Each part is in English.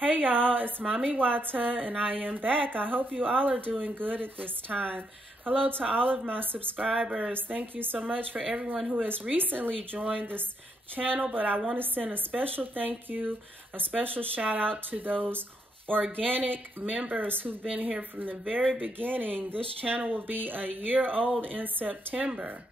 Hey y'all, it's Mami Wata and I am back. I hope you all are doing good at this time. Hello to all of my subscribers. Thank you so much for everyone who has recently joined this channel, but I want to send a special thank you, a special shout out to those organic members who've been here from the very beginning. This channel will be a year old in September,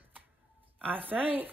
I think.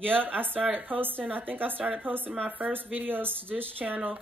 Yep, I started posting, I think I started posting my first videos to this channel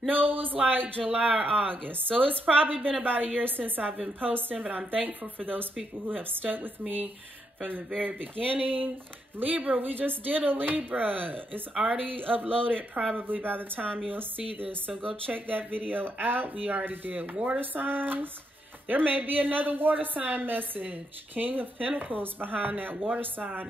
no, it was like July or August. So it's probably been about a year since I've been posting, but I'm thankful for those people who have stuck with me from the very beginning. Libra, we just did a Libra. It's already uploaded probably by the time you'll see this. So go check that video out. We already did water signs. There may be another water sign message. King of Pentacles behind that water sign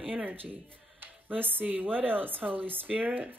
energy. Let's see, what else, Holy Spirit?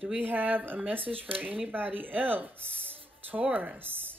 Do we have a message for anybody else? Taurus.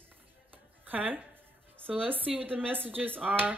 Okay. So let's see what the messages are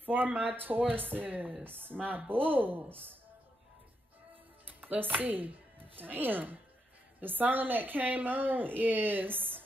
for my Tauruses, my bulls. Let's see. Damn. The song that came on is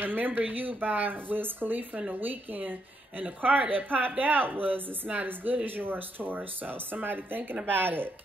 Remember You by Wiz Khalifa in the Weeknd. And the card that popped out was It's Not As Good As Yours, Taurus. So somebody thinking about it.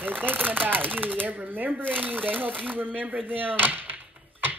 They're thinking about you. They're remembering you. They hope you remember them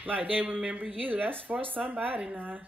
like they remember you. That's for somebody now.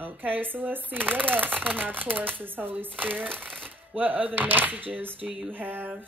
Okay, so let's see. What else for my Tauruses, Holy Spirit? What other messages do you have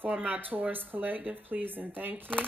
for my Taurus collective? Please and thank you.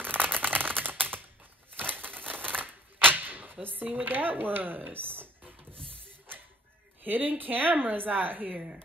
Let's see what that was. Hidden cameras out here.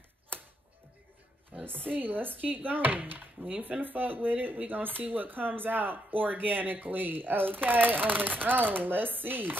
Let's see. Let's keep going. We ain't finna fuck with it. We gonna see what comes out organically, okay? On its own. Let's see.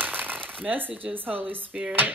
Messages, Holy Spirit.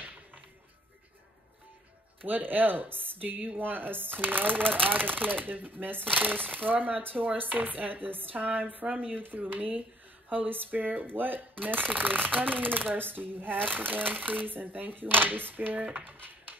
What else do you want us to know? What are the collective messages for my Tauruses at this time from you through me? Holy Spirit, what messages from the universe do you have for them, please? And thank you, Holy Spirit.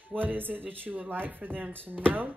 What is it that you would like for them to know?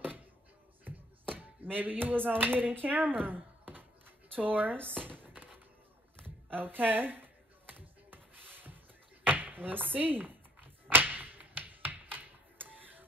Maybe you was on hidden camera, Taurus. Okay. Let's see.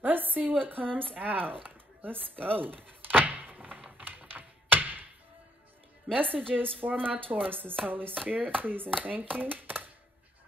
Let's see what comes out. Let's go. Messages for my Tauruses, Holy Spirit, please and thank you.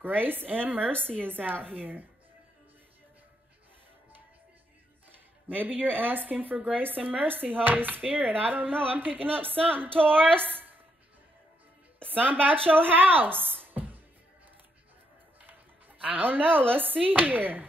Grace and mercy is out here. Maybe you're asking for grace and mercy, Holy Spirit. I don't know. I'm picking up something, Taurus. Something about your house. I don't know. Let's see here.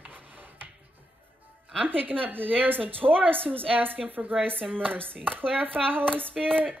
I'm picking up that there's a Taurus who's asking for grace and mercy. Clarify, Holy Spirit.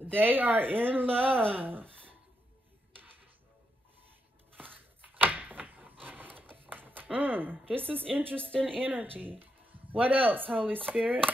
They are in love. Mm, this is interesting energy. What else, Holy Spirit?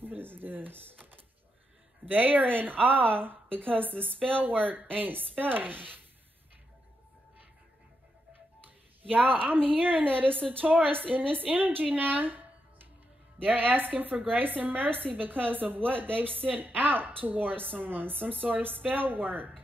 What is this? They are in awe because the spell work ain't spelling. Y'all, I'm hearing that it's a Taurus in this energy now. They're asking for grace and mercy because of what they've sent out towards someone, some sort of spell work.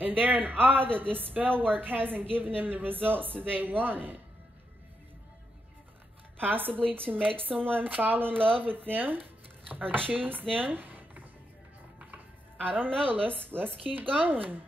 And they're in awe that the spell work hasn't given them the results that they wanted. Possibly to make someone fall in love with them or choose them. I don't know. Let's let's keep going.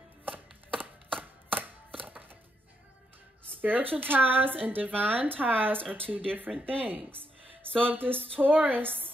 Spiritual ties and divine ties are two different things. So if this Taurus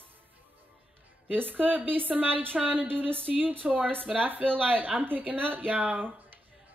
this could be somebody trying to do this to you, Taurus, but I feel like I'm picking up, y'all,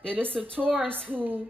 that it's a Taurus who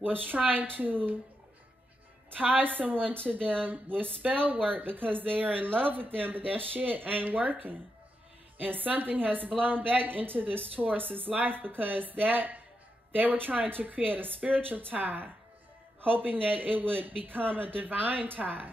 was trying to tie someone to them with spell work because they are in love with them, but that shit ain't working. And something has blown back into this Taurus's life because that they were trying to create a spiritual tie, hoping that it would become a divine tie.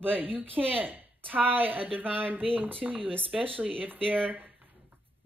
But you can't tie a divine being to you, especially if they're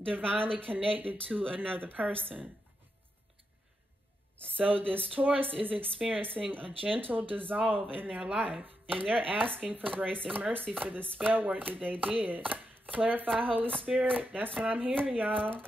divinely connected to another person. So this Taurus is experiencing a gentle dissolve in their life. And they're asking for grace and mercy for the spell work that they did. Clarify, Holy Spirit. That's what I'm hearing, y'all.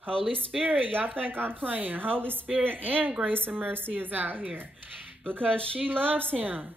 Holy Spirit, y'all think I'm playing. Holy Spirit and grace and mercy is out here because she loves him.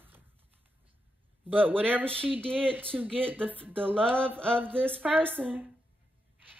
But whatever she did to get the, the love of this person,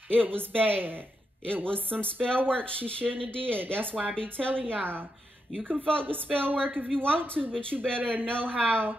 it was bad. It was some spell work she shouldn't have did. That's why I be telling y'all, you can fuck with spell work if you want to, but you better know how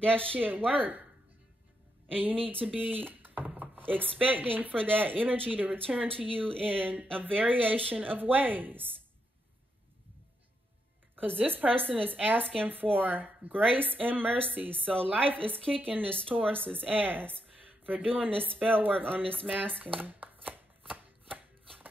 that shit work. And you need to be expecting for that energy to return to you in a variation of ways. Because this person is asking for grace and mercy. So life is kicking this Taurus's ass for doing this spell work on this masculine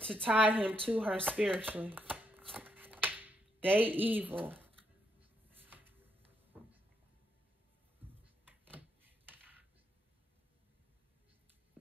to tie him to her spiritually. They evil.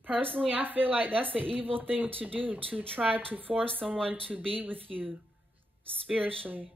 Personally, I feel like that's the evil thing to do, to try to force someone to be with you spiritually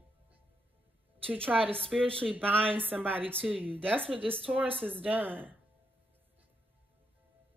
to try to spiritually bind somebody to you. That's what this Taurus has done.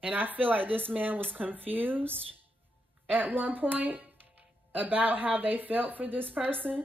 And I feel like this man was confused at one point about how they felt for this person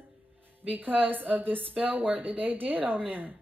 because of the spell work that they did on them.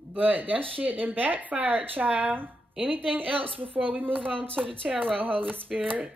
But that shit then backfired, child. Anything else before we move on to the tarot, Holy Spirit?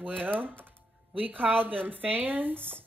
Well, we called them fans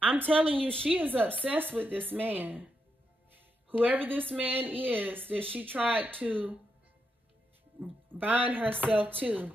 I'm telling you, she is obsessed with this man. Whoever this man is that she tried to bind herself to.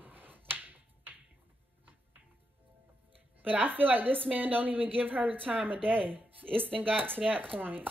But I feel like this man don't even give her the time of day. It's then got to that point.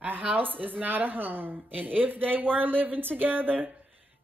A house is not a home. And if they were living together,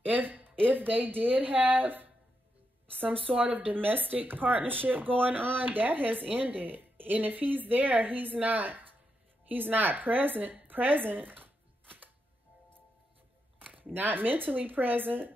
if if they did have some sort of domestic partnership going on, that has ended. And if he's there, he's not he's not present present not mentally present.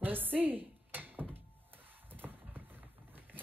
Let's see.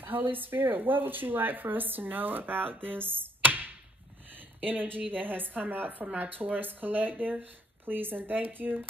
Holy Spirit, what would you like for us to know about this energy that has come out from my Taurus collective. Please and thank you.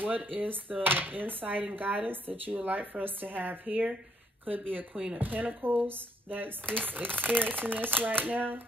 What is the insight and guidance that you would like for us to have here? Could be a Queen of Pentacles that's just experiencing this right now.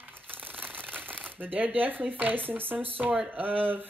But they're definitely facing some sort of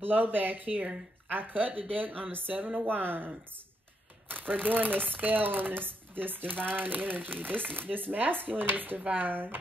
blowback here. I cut the deck on the Seven of Wands for doing this spell on this this divine energy. This this masculine is divine.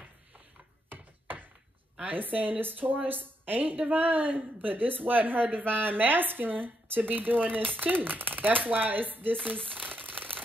I ain't saying this Taurus ain't divine, but this wasn't her divine masculine to be doing this too. That's why it's, this is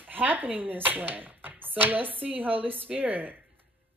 happening this way. So let's see, Holy Spirit.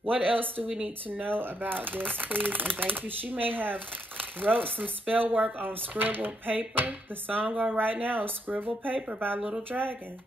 What else do we need to know about this, please? And thank you. She may have wrote some spell work on scribble paper. The song on right now is Scribble Paper by Little Dragon.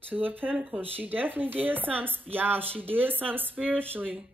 Two of Pentacles. She definitely did something, y'all. She did something spiritually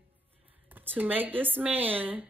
to make this man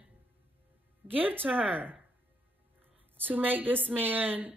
give to her. To make this man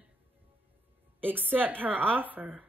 accept her offer.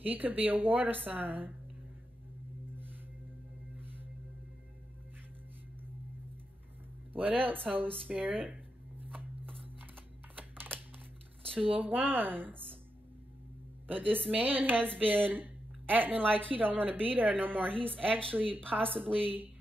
He could be a water sign. What else, Holy Spirit? Two of Wands. But this man has been acting like he don't want to be there no more. He's actually possibly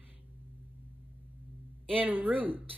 en route.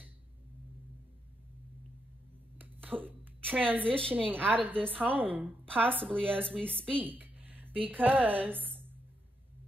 Transitioning out of this home, possibly as we speak, because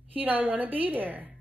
he don't want to be there.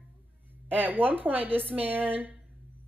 At one point, this man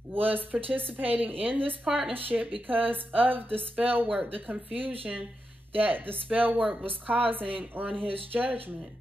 was participating in this partnership because of the spell work, the confusion that the spell work was causing on his judgment.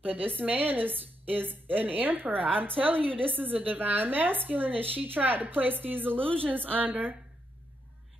But this man is is an emperor. I'm telling you, this is a divine masculine that she tried to place these illusions under.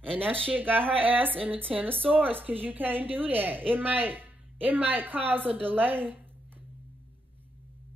And that shit got her ass in the ten of swords because you can't do that. It might it might cause a delay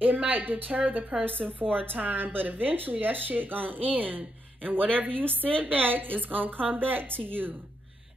it might deter the person for a time, but eventually that shit gonna end. And whatever you send back is to come back to you.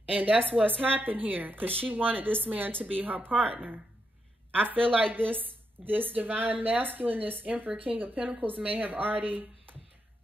And that's what's happened here because she wanted this man to be her partner. I feel like this this divine masculine, this Emperor King of Pentacles may have already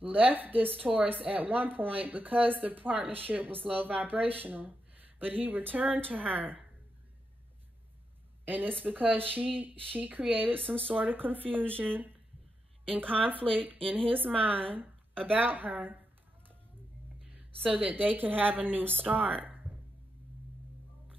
left this Taurus at one point because the partnership was low vibrational. But he returned to her. And it's because she she created some sort of confusion and conflict in his mind about her so that they could have a new start.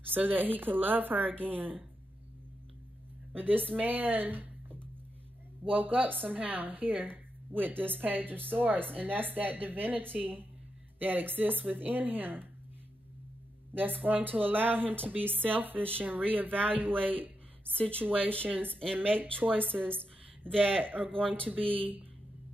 So that he could love her again. But this man woke up somehow here with this page of swords. And that's that divinity that exists within him. That's going to allow him to be selfish and reevaluate situations and make choices that are going to be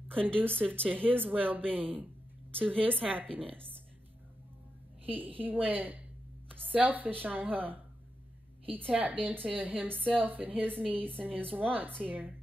conducive to his well-being, to his happiness. He, he went selfish on her. He tapped into himself and his needs and his wants here.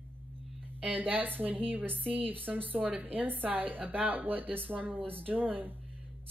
And that's when he received some sort of insight about what this woman was doing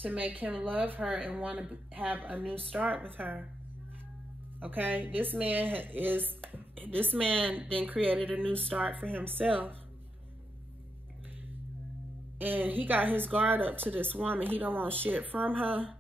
to make him love her and want to have a new start with her. Okay, this man is, this man then created a new start for himself. And he got his guard up to this woman. He don't want shit from her.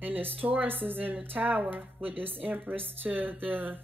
And this Taurus is in the tower with this Empress to the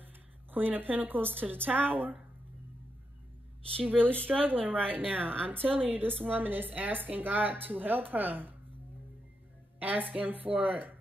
Queen of Pentacles to the tower. She really struggling right now. I'm telling you, this woman is asking God to help her. Asking for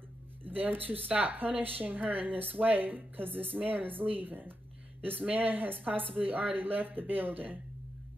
them to stop punishing her in this way because this man is leaving. This man has possibly already left the building.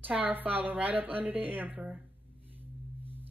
Tower falling right up under the emperor.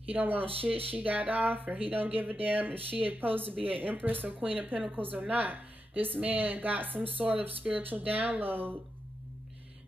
He don't want shit she got off or he don't give a damn if she is supposed to be an empress or queen of pentacles or not. This man got some sort of spiritual download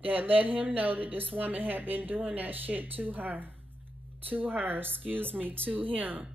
that let him know that this woman had been doing that shit to her. To her, excuse me, to him.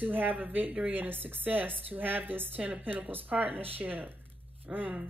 to have a victory and a success, to have this Ten of Pentacles partnership. Mm.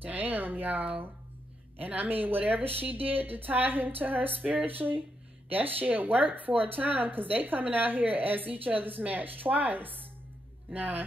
Damn, y'all. And I mean, whatever she did to tie him to her spiritually, that shit worked for a time because they coming out here as each other's match twice. Nah,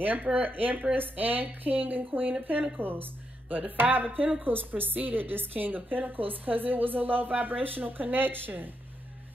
Emperor, Empress, and King and Queen of Pentacles. But the Five of Pentacles preceded this King of Pentacles because it was a low vibrational connection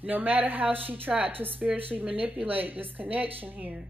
no matter how she tried to spiritually manipulate this connection here,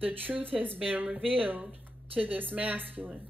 the truth has been revealed to this masculine.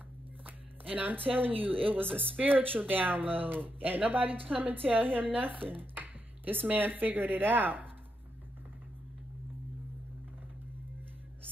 And I'm telling you, it was a spiritual download. And nobody come and tell him nothing. This man figured it out.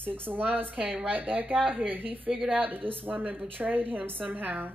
Six of Wands came right back out here. He figured out that this woman betrayed him somehow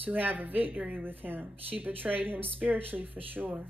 to have a victory with him. She betrayed him spiritually for sure.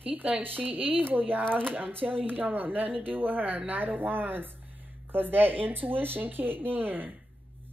He thinks she evil, y'all. I'm telling you, he don't want nothing to do with her. Knight of Wands. Because that intuition kicked in.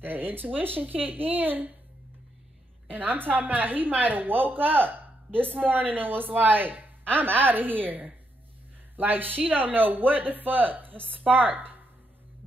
That intuition kicked in. And I'm talking about he might have woke up this morning and was like, I'm out of here. Like she don't know what the fuck sparked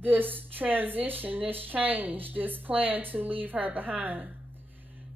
this transition, this change, this plan to leave her behind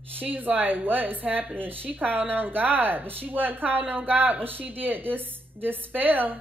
she's like, what is happening? She calling on God, but she wasn't calling on God when she did this this spell.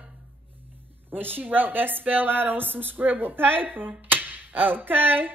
When she wrote that spell out on some scribbled paper. Okay.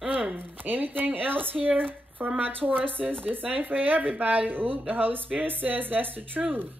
Mm. Anything else here for my Tauruses? This ain't for everybody. Ooh, the Holy Spirit says that's the truth.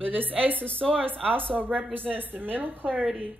But this Ace of Swords also represents the mental clarity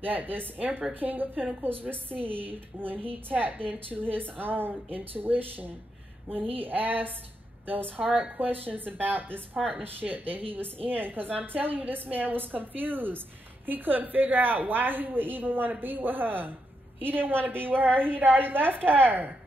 that this Emperor King of Pentacles received when he tapped into his own intuition, when he asked those hard questions about this partnership that he was in. Because I'm telling you, this man was confused. He couldn't figure out why he would even want to be with her. He didn't want to be with her. He'd already left her.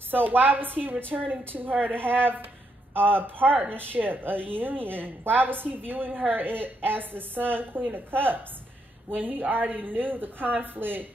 So why was he returning to her to have a partnership, a union? Why was he viewing her as the Sun Queen of Cups? when he already knew the conflict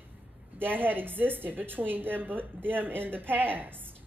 that had existed between them, them in the past.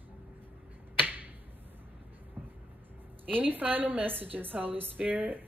Any final messages, Holy Spirit?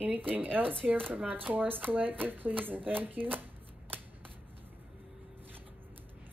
Anything else here for my Taurus collective, please and thank you.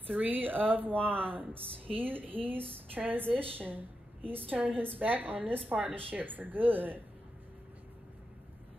Three of Wands. He he's transitioned. He's turned his back on this partnership for good.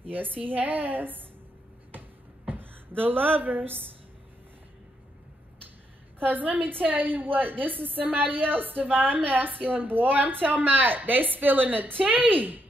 Yes, he has. The lovers. Because let me tell you what, this is somebody else, divine masculine. Boy, I'm telling my, they spilling the tea.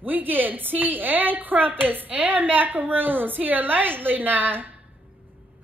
We getting tea and crumpets and macaroons here lately now.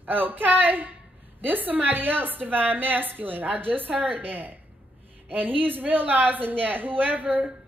Okay. This somebody else, divine masculine. I just heard that. And he's realizing that whoever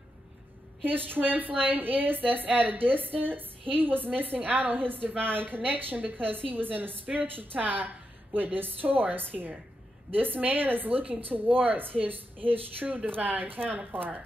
his twin flame is that's at a distance, he was missing out on his divine connection because he was in a spiritual tie with this Taurus here. This man is looking towards his, his true divine counterpart.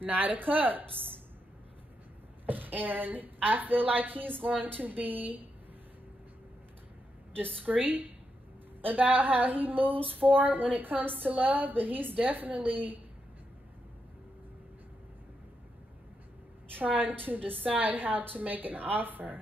Knight of Cups. And I feel like he's going to be discreet about how he moves forward when it comes to love, but he's definitely trying to decide how to make an offer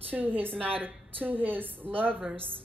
to his night to his lovers.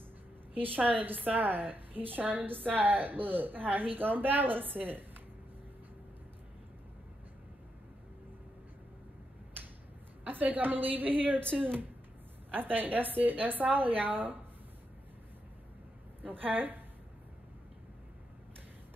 He's trying to decide. He's trying to decide, look, how he gonna balance it. I think I'm gonna leave it here too. I think that's it. That's all, y'all. Okay.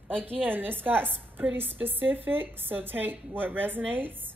Again, this got pretty specific, so take what resonates.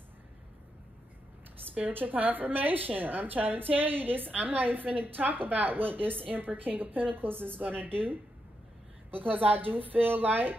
Spiritual confirmation. I'm trying to tell you this. I'm not even going to talk about what this Emperor King of Pentacles is going to do. Because I do feel like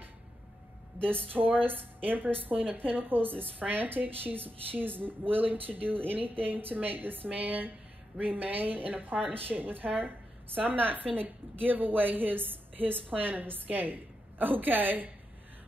this Taurus Empress Queen of Pentacles is frantic. She's she's willing to do anything to make this man remain in a partnership with her. So I'm not finna give away his his plan of escape. Okay.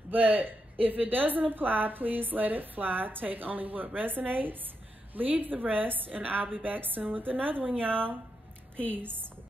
But if it doesn't apply, please let it fly. Take only what resonates. Leave the rest, and I'll be back soon with another one, y'all. Peace.